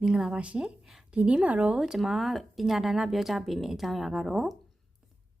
မင်္ဂလာပါရှင်ဒီနေ့မှာတော့ကျွန်မပညာဒါနပြောကြားပေးမယ့်အကြောင်းအရာကတော့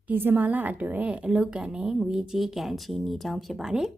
ဒီဇင်ဘာလအတွက်အလုတ်ကန်နဲ့ငွေကြေးကန်ချီနီအကြောင်းဖြစ်ပါတယ်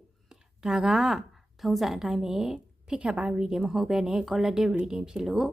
ဒါကထုံးစံအတိုင်းပဲဖိခက်ပါ reading မဟုတ်ဘဲနဲ့ collective reading ဖြစ်လို့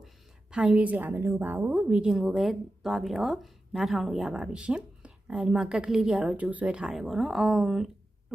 ဖိုင်ရွေးစရာမလိုပါဘူး reading ကိုပဲသွားပြီးတော့နားထောင်လို့ရပါပြီရှင်အဲဒီမှာကက်ကလေးတွေကတော့ကျိုးဆွဲထားတယ်ပေါ့နော်အော်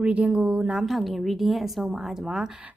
reading ကိုနားမထောင်ခင် reading ရဲ့အဆုံးမှာကျွန်မ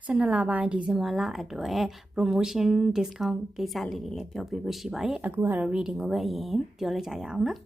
12လပိုင်းဒီဇင်ဘာလအတွက် promotion discount ကိစ္စလေးတွေလည်းပြောပြဖို့ရှိပါတယ်အခုကတော့ reading ကိုပဲအရင်ပြောလိုက်ကြရအောင်နော်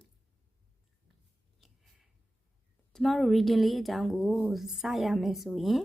ကျမတို့ reading လေးအကြောင်းကိုစရမယ်ဆိုရင်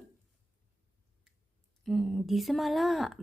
อืมဒီဇင်ဘာလ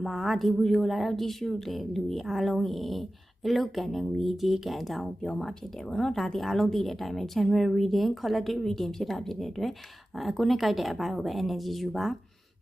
မှာဒီဗီဒီယိုလာရောက်ကြည့်ရှုတဲ့လူတွေအားလုံးရေ အလုတ်ကန်တဲ့ငွေကြေးကန်အကြောင်းပြောမှာဖြစ်တယ်ပေါ့နော်ဒါဒီအားလုံးသိတဲ့အတိုင်းပဲ general reading collective reading ဖြစ်တာဖြစ်တဲ့အတွက်အကိုနဲ့ကြိုက်တဲ့အပိုင်းကိုပဲ energy ယူပါ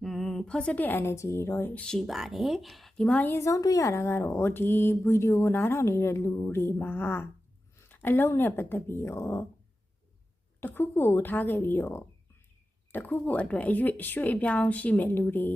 อืม positive energy တွေတော့ရှိပါတယ်ဒီမှာအရင်ဆုံးတွေ့ရတာကတော့ဒီဗီဒီယိုကိုနားထောင်နေတဲ့လူတွေမှာအလုတ်နဲ့ပတ်သက်ပြီးတော့တခုခုကိုထားခဲ့ပြီးတော့တခုခုအတွက်အရွေ့ရွှေ့ပြောင်းရှိမဲ့လူတွေ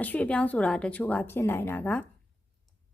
အရွှေ့ပြောင်းဆိုတာတချို့ကဖြစ်နိုင်တာက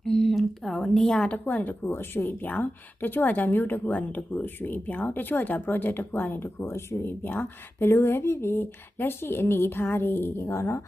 อืมဟိုနေရာတစ်ခုကနေတစ်ခုကိုအရွှေ့ပြောင်းတချို့ကじゃမြို့တစ်ခုကနေတစ်ခုကိုအရွှေ့ပြောင်းတချို့ကじゃ project တစ်ခုကနေတစ်ခုကိုအရွှေ့ပြောင်းဘယ်လိုပဲဖြစ်ဖြစ်လက်ရှိအနေအထားတွေကနော်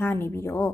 ကနေပြီးတော့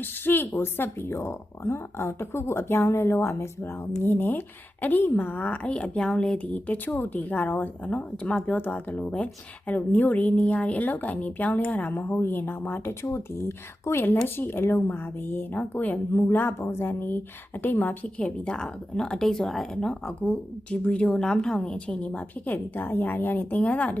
အရှိကိုဆက်ပြီးတော့ဗောနော်အဲတခုခုအပြောင်းလဲလုပ်ရမယ်ဆိုတာကိုမြင်တယ်အဲ့ဒီမှာအဲ့ဒီအပြောင်းလဲဒီတချို့ဒီကတော့နော်ကျွန်မပြောသွားသလိုပဲအဲ့လိုမြို့တွေနေရာတွေအလောက်ကင်တွေပြောင်းလဲရတာမဟုတ်ရင်တော့မှတချို့ဒီကိုယ့်ရဲ့လက်ရှိအလုံးမှာပဲနော်ကိုယ့်ရဲ့မူလပုံစံတွေအတိတ်မှာဖြစ်ခဲ့ပြီးသားနော်အတိတ်ဆိုတာနော်အခုဒီဗီဒီယိုနားမထောင်ခင်အချိန်တွေမှာဖြစ်ခဲ့ပြီးသားအရာတွေကနေသင်ခန်းစာတ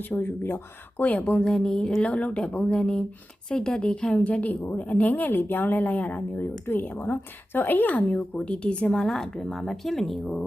ချို့ယူပြီးတော့ကိုယ့်ရဲ့ပုံစံတွေလှုပ်လှုပ်တဲ့ပုံစံတွေစိတ်ဓာတ်တွေခံယူချက်တွေကိုအနှဲငယ်လေးပြောင်းလဲလိုက်ရတာမျိုးကိုတွေ့တယ်ပေါ့နော်ဆိုတော့အဲ့ဒီဟာမျိုးကိုဒီဒီဇင်ဘာလအတွင်းမှာမဖြစ်မနေကို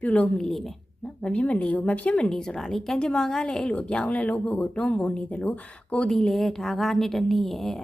ပြုလုပ်မိလိမ့်မယ်နော်မဖြစ်မနေကိုမဖြစ်မနေဆိုတာလေကံကြမ္မာကလည်းအဲ့လိုအပြောင်းလဲလုပ်ဖို့ကိုတွန်းပုံနေတယ်လို့ကိုဒီလေဒါကနှစ်တစ်နှစ်ရဲ့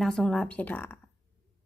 နောက်ဆုံးလာဖြစ်တာ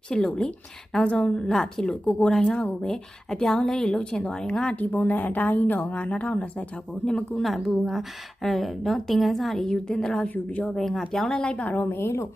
ဖြစ်လို့လေနောက်ဆုံးလာဖြစ်လို့ကိုကိုတိုင်းကကိုပဲအပြောင်းလဲတွေလုပ်ချင်သွားတယ်ငါဒီပုံစံအတိုင်းတော့ငါ2026ကိုနှစ်မကူးနိုင်ဘူးငါအဲတော့သင်ခန်းစာတွေယူသင်တဲ့လောက်ယူပြီးတော့ပဲငါပြောင်းလဲလိုက်ပါတော့မယ်လို့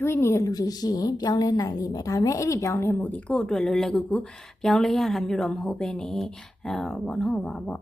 တွေးနေတဲ့လူတွေရှိရင်ပြောင်းလဲနိုင်လိမ့်မယ်ဒါပေမဲ့အဲ့ဒီပြောင်းလဲမှုဒီကိုယ့်အတွက်လွယ်လွယ်ကူကူပြောင်းလဲရတာမျိုးတော့မဟုတ်ဘဲနဲ့အဲဘောနော်ဟိုပါပေါ့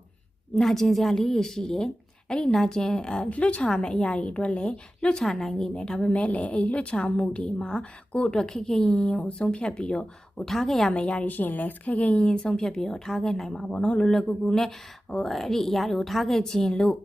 နာကျင်စရာလေးတွေရှိတယ်အဲ့ဒီနာကျင်အဲလွှတ်ချမဲ့အရာတွေအတွက်လည်းလွှတ်ချနိုင်လိမ့်မယ်ဒါပေမဲ့လည်းအဲ့ဒီလွှတ်ချမှုတွေမှာကိုယ့်အတွက်ခက်ခဲရင်ရင်ကိုဆုံးဖြတ်ပြီးတော့ဟိုထားခဲ့ရမယ့်အရာတွေရှိရင်လည်းခက်ခဲရင်ရင်ဆုံးဖြတ်ပြီးတော့ထားခဲ့နိုင်မှာပေါ့နော်လွယ်လွယ်ကူကူနဲ့ဟိုအဲ့ဒီအရာတွေကိုထားခဲ့ခြင်းလို့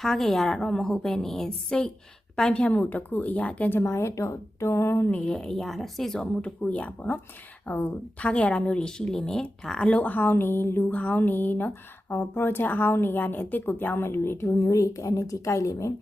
ထားခဲ့ရတာတော့မဟုတ်ပဲねစိတ် ပိုင်းဖြတ်မှုတစ်ခုအရာကံကြမ္မာရဲ့တွန်းနေတဲ့အရာစိတ်စော်မှုတစ်ခုအရာပေါ့နော်ဟိုထားခဲ့ရတာမျိုးတွေရှိလိမ့်မယ်ဒါအလုပ်အဟောင်းနေလူဟောင်းနေနော်ဟို project အဟောင်းတွေကနေအစ်စ်ကိုပြောင်းမဲ့လူတွေဒီလိုမျိုးတွေ energy ကြိုက်လိမ့်မယ်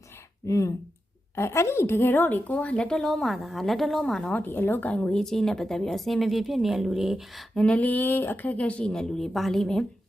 อืมအဲအဲ့ဒီတကယ်တော့လေကိုကလက်တလုံးမှာသာလက်တလုံးမှာเนาะဒီအလောက်ကင်ငွေကြီးနဲ့ပတ်သက်ပြီးအစင်မပြေဖြစ်နေတဲ့လူတွေနည်းနည်းလေးအခက်အခဲရှိနေတဲ့လူတွေပါလိမ့်မယ်อืม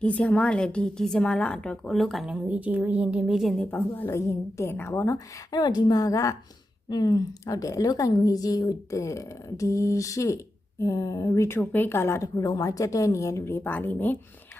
ဒီဇင်ဘာကလည်းဒီဒီဇင်ဘာလအတွက်ကိုအလုတ်ကန်တဲ့ငွေကြီးကိုအရင်တင်ပေးခြင်းတွေပေါင်းသွားလို့အရင်တင်တာပေါ့နော်အဲ့တော့ဒီမှာကอืมဟုတ်တယ်အလုတ်ကန်ငွေကြီးကိုဒီရှေ့အဲ retrograde ကာလတစ်ခုလုံးမှာကြက်တဲ့နေတဲ့လူတွေပါလိမ့်မယ်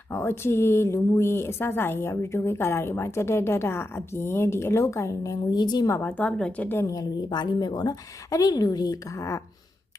ဟောအခြေလူမှုရေးအစစရေးရ retrograde ကာလတွေမှာကြက်တဲ့ data အပြင်ဒီအလုတ်ကန်နဲ့ငွေကြီးမှာပါသွားပြီးတော့ကြက်တဲ့နေတဲ့လူတွေပါလိမ့်မယ်ပေါ့နော်အဲ့ဒီလူတွေက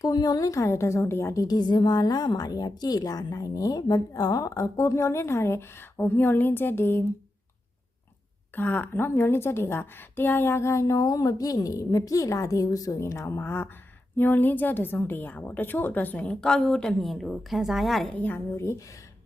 ကိုမျောလင့်ထားတဲ့တစုံတရာဒီဒီဇင်ဘာလမှာတွေကပြည့်လာနိုင်တယ်မအော်ကိုမျောလင့်ထားတဲ့ဟိုမျောလင့်ချက်တွေကနော်မျောလင့်ချက်တွေကတရားရာခိုင်နှုန်းမပြည့်နေမပြည့်လာသေးဘူးဆိုရင်တော့မှမျောလင့်ချက်တစုံတရာပေါ့တချို့အတွက်ဆိုရင်ကောက်ရိုးတမြင်လို့ခံစားရတဲ့အရာမျိုးတွေ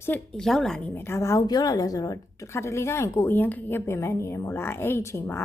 ဖြစ်ရောက်လာလိမ့်မယ်ဒါဘာကိုပြောရလဲဆိုတော့တစ်ခါတလေကျရင်ကိုအရင်ခက်ခဲပင်ပန်းနေတယ်မို့လားအဲ့ဒီအချိန်မှာ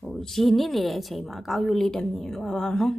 ဟိုရေနစ်နေတဲ့အချိန်မှာကောက်ရိုးလေးတမြင်ပေါ့နော်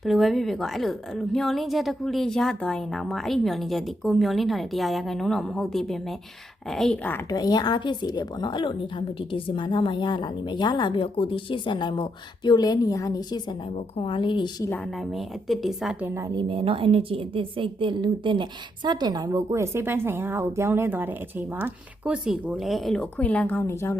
ဘယ်လိုပဲဖြစ်ဖြစ်ကွာအဲ့လိုအဲ့လိုမျောလင်းချက်တစ်ခုလေးရသွားရင်တော့မှအဲ့ဒီမျောလင်းချက်ဒီကိုမျောလင်းထားတဲ့တရားရခိုင်နှုန်းတော့မဟုတ်သေးပေမဲ့အဲ့အဲ့အတွက်အရင်အားဖြစ်စေတယ်ပေါ့နော်အဲ့လိုအနေထားမျိုးဒီဒီဇင်ဘာနောက်မှာရလာလိမ့်မယ်ရလာပြီးတော့ကိုဒီရှေ့ဆက်နိုင်ဖို့ပြိုလဲနေရနေရှေ့ဆက်နိုင်ဖို့ခွန်အားလေးတွေရှိလာနိုင်မယ်အသစ်တွေစတင်နိုင်လိမ့်မယ်နော် energy အသစ်စိတ်သစ်လူသစ်နဲ့စတင်နိုင်ဖို့ကိုယ့်ရဲ့စိတ်ပိုင်းဆိုင်ရာကိုပြောင်းလဲသွားတဲ့အချိန်မှာကိုယ့်စီကိုလည်းအဲ့လိုအခွင့်အလမ်းကောင်းတွေရောက်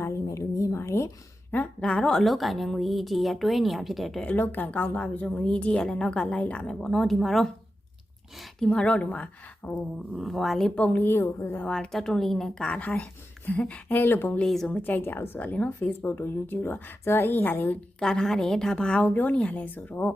လာလိမ့်မယ်လို့မြင်ပါတယ်နော်ဒါကတော့အလုတ်ကန်တဲ့ငွေကြီးရတွဲနေရဖြစ်တဲ့အတွက်အလုတ်ကန်ကောင်းသွားပြီဆိုငွေကြီးရလည်းနောက်ကလိုက်လာမယ်ပေါ့နော်ဒီမှာတော့ဒီမှာတော့ဒီမှာဟိုဟိုဟာလေးပုံလေးကိုဟိုဟာကြောက်တုံးလေးနဲ့ကာထားတယ်အဲလိုပုံလေးဆိုမကြိုက်ကြဘူးဆိုတော့လေနော် Facebook တို့ YouTube တို့ဆိုတော့အဲ့ဒီဟာလေးကာထားတယ်ဒါဘာကိုပြောနေရလဲဆိုတော့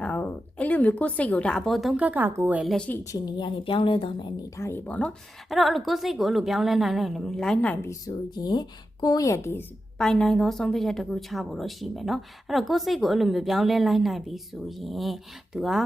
ဟိုအဲ့လိုမျိုးကိုယ်စိတ်ကိုဒါအပေါ်သုံးကက်ကကိုယ်ရဲ့လက်ရှိအခြေအနေကနေပြောင်းလဲသွားမယ့်အနေအထားတွေပေါ့နော်အဲ့တော့အဲ့လိုကိုယ်စိတ်ကိုအဲ့လိုပြောင်းလဲနိုင်နိုင်လိုက်နိုင်ပြီဆိုရင်ကိုယ့်ရဲ့ဒီပိုင်နိုင်သောဆုံးဖြတ်ချက်တခုချဖို့တော့ရှိမယ်နော်အဲ့တော့ကိုယ်စိတ်ကိုအဲ့လိုမျိုးပြောင်းလဲလိုက်နိုင်ပြီဆိုရင်သူကဘာ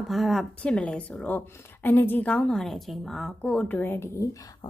ဖြစ်မလဲဆိုတော့ energy ကောင်းသွားတဲ့အချိန်မှာကိုယ့်အတွက်ဒီ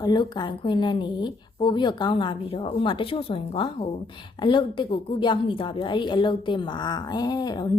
အလုတ်ကန်ခွင်းလန်းနေ ပို့ပြီးတော့ကောင်းလာပြီးတော့ဥမာတချို့ဆိုရင်ကွာဟိုအလုတ်တစ်ကိုကူးပြောင်းမိသွားပြီးတော့အဲ့ဒီအလုတ်တစ်မှာအဲ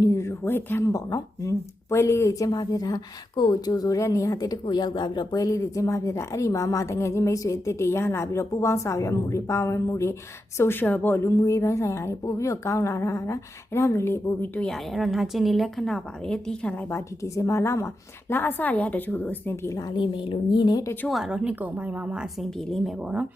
new welcome ပေါ့နော်อืมပွဲလေးတွေကျင်းပဖြစ်တာကိုယ့်ကိုကြိုဆိုတဲ့နေရာတစ်တစ်ခုရောက်သွားပြီးတော့ပွဲလေးတွေကျင်းပဖြစ်တာအဲ့ဒီမှာမှတကယ်ချင်းမိတ်ဆွေအစ်စ်တွေရလာပြီးတော့ပူးပေါင်းဆောင်ရွက်မှုတွေပါဝင်မှုတွေ social ပေါ့လူမှုရေးပိုင်းဆိုင်ရာတွေပို့ပြီးတော့ကောင်းလာတာလားအဲ့ဒါမျိုးလေးပို့ပြီးတွေ့ရတယ်အဲ့တော့နာကျင်နေလက်ခဏပါပဲတီးခံလိုက်ပါဒီဒီဇင်ဘာလမှာလာအစတွေကတချို့ဆိုအဆင်ပြေလာလိမ့်မယ်လို့မြင်နေတချို့ကတော့နှစ်ကုန်ပိုင်းမှာမှအဆင်ပြေလိမ့်မယ်ပေါ့နော်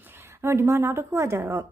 တော့ဒီမှာနောက်တစ်ခုကကြတော့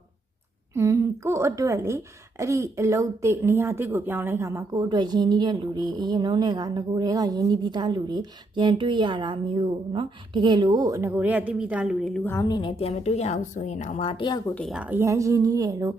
อืมကို့အတွက်လေအဲ့ဒီအလုပ်တိနေရာတိကိုပြောင်းလိုက်ခါမှာကို့အတွက်ယဉ်နေတဲ့လူတွေအရင်လုံးတွေကငကိုတွေကယဉ်နေပြီးသားလူတွေပြန်တွေ့ရတာမျိုးเนาะတကယ်လို့ငကိုတွေကတိပြီးသားလူတွေလူဟောင်းနေနဲ့ပြန်မတွေ့ရအောင်ဆိုရင်တော့မှတယောက်ကိုတယောက်အရန်ယဉ်နေတယ်လို့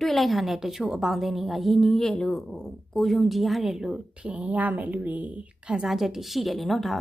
တွေ့လိုက်တာနဲ့တချို့အပေါင်းအသင်းတွေကယဉ်နီးတယ်လို့ကိုယုံကြည်ရတယ်လို့ထင်ရမယ်လူတွေခံစားချက်တွေရှိတယ်လေနော်ဒါ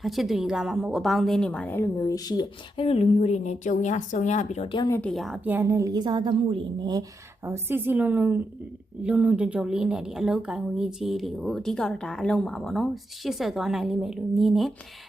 ဒါချစ်သူကြီးသားမှာမဟုတ်အပေါင်းအသင်းတွေမှာလည်းအဲ့လိုမျိုးတွေရှိတယ်အဲ့လိုလူမျိုးတွေနဲ့ကြုံရဆုံရပြီးတော့တယောက်နဲ့တယောက်အပြန်နဲ့လေးစားသမှုတွေနဲ့စီစီလုံးလုံးလုံးလုံးကြုံကြုံလေးနဲ့ဒီအလောက်ကင်ဝင်ကြီးလေးကိုအဓိကတော့ဒါအလုံးမှာပေါ့နော်ရှစ်ဆက်သွားနိုင်လိမ့်မယ်လို့မြင်နေ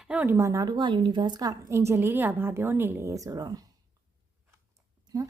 အဲ့တော့ဒီမှာနောက်တစ်ခုက universe က angel လေးတွေကဘာပြောနေလဲဆိုတော့နော်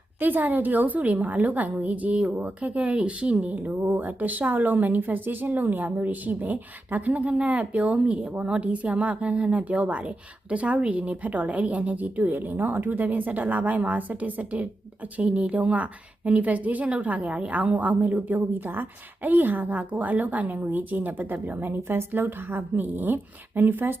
တေးကြတဲ့ဒီအုပ်စုတွေမှာအလုတ်ကင်ငွေကြီးကိုအခက်အခဲတွေရှိနေလို့တခြားလုံး manifestation လုပ်နေရမျိုးတွေရှိပဲဒါခဏခဏပြောမိတယ်ပေါ့နော်ဒီဆီယာမခဏခဏပြောပါတယ်တခြား region တွေဖတ်တော့လဲအဲ့ဒီ energy တွေ့ရလေနော်အထူးသဖြင့်17လပိုင်းမှာ17 17အချိန်တွေတုန်းက manifestation လုပ်ထားကြတာတွေအောင်းကိုအောင်းမယ်လို့ပြောပြီးသားအဲ့ဒီဟာကကိုယ်အလုတ်ကင်ငွေကြီးနဲ့ပတ်သက်ပြီးတော့ manifest လုပ်ထားမိရင် manifest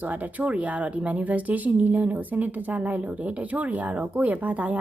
ဆိုတာတချို့တွေကတော့ဒီ manifestation နည်းလမ်းတွေကိုစနစ်တကျလိုက်လုပ်တယ်တချို့တွေကတော့ကိုယ့်ရဲ့ဘာသာရ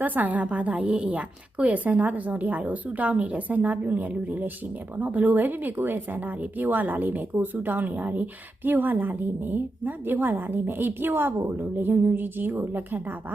သက်ဆိုင်ရာဘာသာရေးအရာကိုယ့်ရဲ့စန္ဒသစုံတရားတွေကိုဆူတောင်းနေတဲ့စန္ဒပြုနေတဲ့လူတွေလည်းရှိနေပေါ့နော်ဘလို့ပဲဖြစ်ဖြစ်ကိုယ့်ရဲ့စန္ဒတွေပြေဝလာလိမ့်မယ်ကိုယ်ဆူတောင်းနေတာတွေပြေဝလာလိမ့်မယ်နော်ပြေဝလာလိမ့်မယ်အဲ့ပြေဝဖို့လို့လေယုံယုံကြည်ကြည်ကိုလက်ခံတာပါ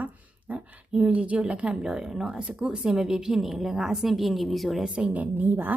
နော်ညီညီကြီးကိုလက်ခံပြောရနော်အစကုအစင်မပြေဖြစ်နေလဲငါအစင်ပြေနေပြီဆိုတော့စိတ်နဲ့နီးပါ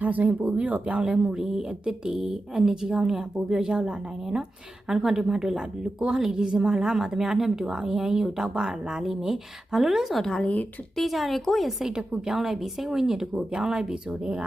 ဒါဆိုရင်ပို့ပြီးတော့ပြောင်းလဲမှုတွေအသစ်တွေ energy ကောင်းတွေကပို့ပြီးတော့ရောက်လာနိုင်တယ်နော်နောက်တစ်ခါဒီမှာတွေ့လာပြီကိုကလေဒီဇင်ဘာလမှာတမန်အနှက်မတူအောင်ရဟန်းကြီးကိုတောက်ပလာလိမ့်မယ်ဘာလို့လဲဆိုတော့ဒါလေးတေးကြတယ်ကိုယ့်ရဲ့စိတ်တစ်ခုပြောင်းလိုက်ပြီးစိတ်ဝိညာဉ်တစ်ခုပြောင်းလိုက်ပြီးဆိုတဲ့က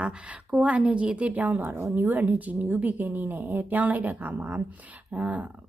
ကိုက energy အသစ်ပြောင်းသွားတော့ new energy new beginning နဲ့ပြောင်းလိုက်တဲ့အခါမှာ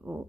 ဟို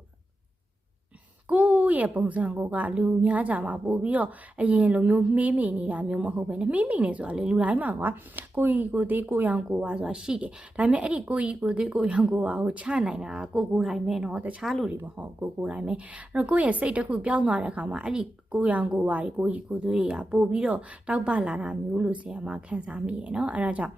ကိုယ့်ရဲ့ပုံစံကိုကလူများကြမှာပို့ပြီးတော့အရင်လိုမျိုးမှီးမိနေတာမျိုးမဟုတ်ပဲနဲ့မှီးမိနေဆိုတာလေလူတိုင်းမှာကွာကိုကြီးကိုသေးကိုရောင်ကိုဝါဆိုတာရှိတယ်ဒါပေမဲ့အဲ့ဒီကိုကြီးကိုသေးကိုရောင်ကိုဝါကိုချနိုင်တာကိုကိုတိုင်းပဲနော်တခြားလူတွေမဟုတ်ကိုကိုတိုင်းပဲအဲ့တော့ကိုယ့်ရဲ့စိတ်တစ်ခုပြောင်းသွားတဲ့အခါမှာအဲ့ဒီကိုရောင်ကိုဝါတွေကိုကြီးကိုသေးတွေကပို့ပြီးတော့တောက်ပလာတာမျိုးလို့ဆရာမခန်းစားမိရယ်နော်အဲ့ဒါကြောင့်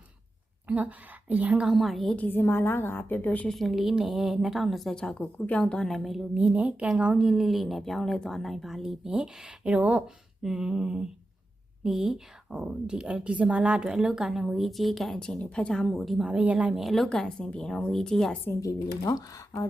နော်အရန်ကောင်းပါတယ်ဒီဇင်ဘာလကပျော်ပျော်ရွှင်ရွှင်လေးနဲ့2026ကိုကူးပြောင်းသွားနိုင်မယ်လို့မြင်တယ်ကံကောင်းခြင်းလေးလေးနဲ့ပြောင်းလဲသွားနိုင်ပါလိမ့်မယ်အဲ့တော့อืมဒီဟိုဒီဒီဇင်ဘာလအတွက်အလုတ်ကန်နဲ့ငွေကြီးကန်အချင်းတွေဖတ်ကြားမှုဒီမှာပဲရက်လိုက်မယ်အလုတ်ကန်အဆင်ပြေတော့ငွေကြီးကအဆင်ပြေပြီလေနော်အာ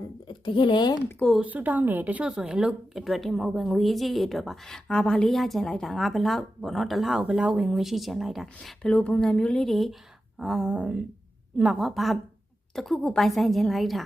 တကယ်လဲကိုဆူတောင်းတယ်တချို့ဆိုရင်အလုတ်အတွက်တင်မဟုတ်ပဲငွေကြီးအတွက်ပါငါဘာလေးရကျင်လိုက်တာငါဘလောက်ပေါ့နော်တစ်လောက်ဘလောက်ဝင်ငွေရှိကျင်လိုက်တာဘယ်လိုပုံစံမျိုးလေးတွေ အာမှာကဘာတခုခုပိုင်ဆိုင်ခြင်းလိုက်တာ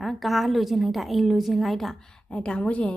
နော်ကားလိုချင်လိုက်တာအိမ်လိုချင်လိုက်တာ အဲဒါမှမဟုတ်ရင်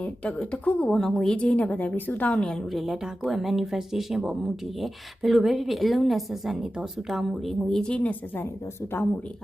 တခုခုပေါ့နော်ငွေကြေးနဲ့ပတ်သက်ပြီးစူတောင်းနေတဲ့လူတွေလည်းဒါကိုယ့်ရဲ့ manifestation ပေါ်မူတည်တယ်ဘယ်လိုပဲဖြစ်ဖြစ်အလုံးနဲ့ဆက်ဆက်နေတော့စူတောင်းမှုတွေငွေကြေးနဲ့ဆက်ဆက်နေတော့စူတောင်းမှုတွေက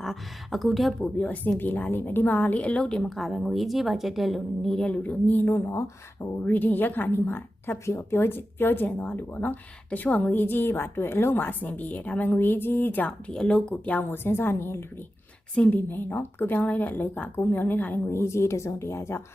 အခုထက်ပိုပြီးတော့အဆင်ပြေလာလိမ့်မယ်ဒီမှာလေအလုပ်တွေမကပဲငွေကြေးပါချက်တဲ့လူနေတဲ့လူတွေမြင်လို့နော်ဟို reading ရက်ခါနေမှာထပ်ပြီးတော့ပြောပြောကျင်သွားလို့ပေါ့နော်တချို့ကငွေကြေးပါတွေ့အလုပ်မှာအဆင်ပြေတယ်ဒါပေမဲ့ငွေကြေးကြောင့်ဒီအလုပ်ကိုပြောင်းဖို့စဉ်းစားနေတဲ့လူတွေဆင်ပြီးမယ်နော်ကိုပြောင်းလိုက်တဲ့အလုပ်ကကိုမျောနေထားတဲ့ငွေကြီးတစုံတရာကြောင့်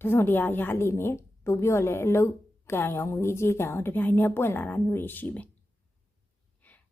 တစုံတရာရလိမ့်မယ်ပို့ပြီးတော့လည်းအလုပ်ကံရောငွေကြီးကံရောတပြိုင်တည်းပွင့်လာတာမျိုးတွေရှိမယ်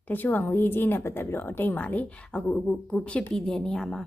တချို့ကငွေကြီးနဲ့ပတ်သက်ပြီးတော့အတိတ်မှာလေအခုအခုခုဖြစ်ပြီးတဲ့နေရာမှာ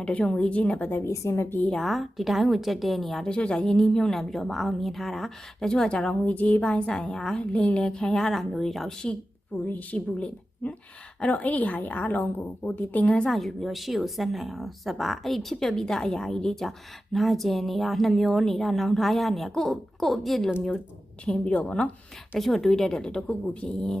တချို့ငွေကြီးနဲ့ပတ်သက်ပြီးအဆင်မပြေတာဒီတိုင်းကိုကြက်တဲ့နေရာတချို့ကြရင်းနှီးမြုံနှံပြီးတော့မအောင်မြင်ထားတာတချို့ကကြတော့ငွေကြီးပိုင်းဆိုင်ရာလိမ်လည်ခံရတာမျိုးတွေတော့ရှိ ဘူးရှိဘူးလိမ့်မယ်နော်အဲ့တော့အဲ့ဒီဟာတွေအားလုံးကိုကိုဒီသင်ခန်းစာယူပြီးတော့ရှေ့ကိုဆက်နိုင်အောင်ဆက်ပါအဲ့ဒီဖြစ်ပျက်ပြီးသားအရာကြီးတွေကြောင့်နာကျင်နေတာနှမျောနေတာနောင်ထားရနေတာကိုကိုအပြစ်လိုမျိုး ထင်းပြီးတော့ဗောနော်တချို့တွေးတတ်တယ်လေတစ်ခုခုဖြစ်ရင်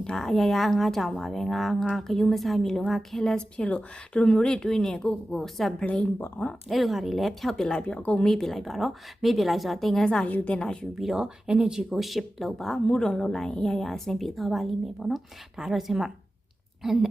ဒါအရာရာငါကြောင်ပါပဲငါငါဂယုမဆိုင်မီလို့ငါ careless ဖြစ်လို့ဒီလိုမျိုးတွေတွေးနေကိုယ့်ကိုယ်ကို set blame ပေါ့နော်အဲ့လိုဟာတွေလည်းဖျောက်ပစ်လိုက်ပြီးတော့အကုန်မေ့ပစ်လိုက်ပါတော့မေ့ပစ်လိုက်ဆိုတာသင်ခန်းစာယူတင်တာယူပြီးတော့ energy ကို shift လုပ်ပါမှုတော်လုပ်လိုက်ရင်အရာရာအဆင်ပြေသွားပါလိမ့်မယ်ပေါ့နော်ဒါတော့ဆင်မ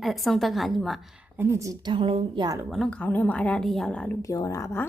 အဆုံးသက်ခါကြီးမှာ energy download ရလို့ပေါ့နော်ခေါင်းထဲမှာအဲ့ဒါတွေရောက်လာလို့ပြောတာပါ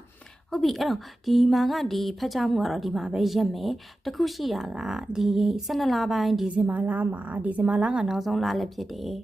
ဟုတ်ပြီအဲ့တော့ဒီမှာကဒီဖက်ချမှုကတော့ဒီမှာပဲရက်မယ်တခုရှိတာကဒီ12လပိုင်းဒီဇင်ဘာလမှာဒီဇင်ဘာလကနောက်ဆုံးလလည်းဖြစ်တယ်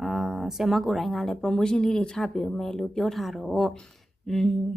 အာဆရာမကိုရိုင်းကလည်း promotion လေးတွေချပေးမယ်လို့ပြောထားတော့อืม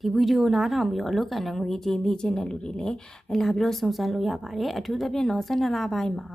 ဒီဗီဒီယိုနားထောင်ပြီးတော့အလုတ်ကန်တဲ့ငွေကြေးမိခြင်းတဲ့လူတွေလည်းလာပြီးတော့စုံစမ်းလို့ရပါတယ်အထူးသဖြင့်တော့12လပိုင်းမှာ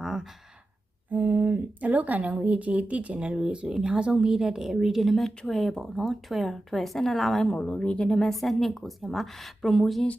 အလုတ်ကန်တဲ့ငွေကြီးတည်ကျင်တဲ့လူတွေဆိုရင်အများဆုံးမေးတတ်တယ် reading number 12ပေါ့နော်12 12 12လပိုင်းမို့လို့ reading number 7ကိုဆင်မှာ promotion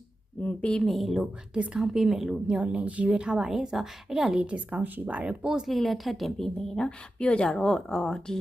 ပေးမယ်လို့ discount ပေးမယ်လို့မျှော်လင့်ရည်ရွယ်ထားပါတယ်ဆိုတော့အဲ့ဒါလေး discount ရှိပါတယ် post လေးလည်းထပ်တင်ပေးမယ်နော်ပြီးတော့ကြတော့အော်ဒီ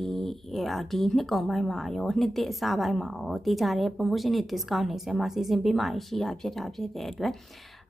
ဒီနှစ်ကုန်ပိုင်းမှာရောနှစ်သစ်အစပိုင်းမှာရောတည်ကြတဲ့ promotion နဲ့ discount နေဆင်မှာစီစဉ်ပေးမှာရှိတာဖြစ်တာဖြစ်တဲ့အတွက်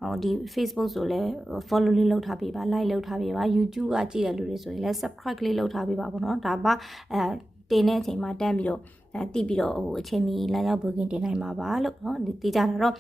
ဟိုဒီ Facebook ဆိုလည်း follow လေးလုပ်ထားပေးပါ like လုပ်ထားပေးပါ YouTube ကကြည့်တဲ့လူတွေဆိုရင်လည်း subscribe လေးလုပ်ထားပေးပါပေါ့နော်ဒါမှအဲတင်တဲ့အချိန်မှာတန်းပြီးတော့အဲတိပြီးတော့ဟိုအချိန်မီလာရောက် booking တင်နိုင်မှာပါလို့နော်ဒီတိကြတာတော့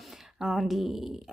ဒီ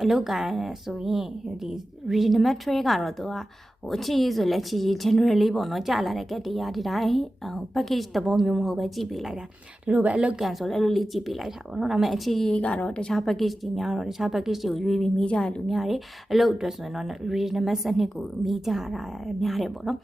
အလုတ်ကန်ဆိုရင်ဒီ regional trade ကတော့သူကဟိုအချစ်ရေးဆိုလဲချစ်ရေး generally ပေါ့နော်ကြာလာတဲ့ကက်တရားဒီတိုင်းဟို package သဘောမျိုးမဟုတ်ပဲကြည့်ပေးလိုက်တာဒီလိုပဲအလုတ်ကန်ဆိုလဲအဲ့လိုလေးကြည့်ပေးလိုက်တာပေါ့နော်ဒါပေမဲ့အချစ်ရေးကတော့တခြား package တွေများတော့တခြား package တွေကိုရွေးပြီးမိကြရလူများတယ်အလုတ်အတွက်ဆိုရင်တော့ regional 12ကိုမိကြတာများတယ်ပေါ့နော်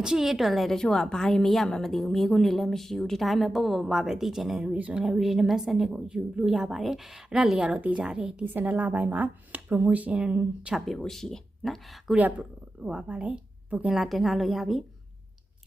အချစ်ရေးအတွက်လည်းတချို့ကဘာတွေမေးရမှမသိဘူးမေးခွန်းတွေလည်းမရှိဘူးဒီတိုင်းပဲပေါ့ပေါ့ပါပဲသိကျင်တဲ့လူတွေဆိုရင်လည်း regional 12ကိုယူလို့ရပါတယ်အဲ့ဒါလေးကတော့သိကြတယ်ဒီ12လပိုင်းမှာ promotion ချပေးဖို့ရှိတယ်နော်အခုရဟိုပါလဲ booking လာတင်ထားလို့ရပြီ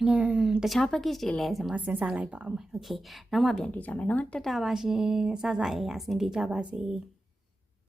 အင်းတခြား package တွေလည်းကျွန်မစဉ်းစားလိုက်ပါအောင်မယ် okay နောက်မှပြန်တွေ့ကြမယ်เนาะတက်တာပါရှင်စစရရအဆင်ပြေကြပါစေ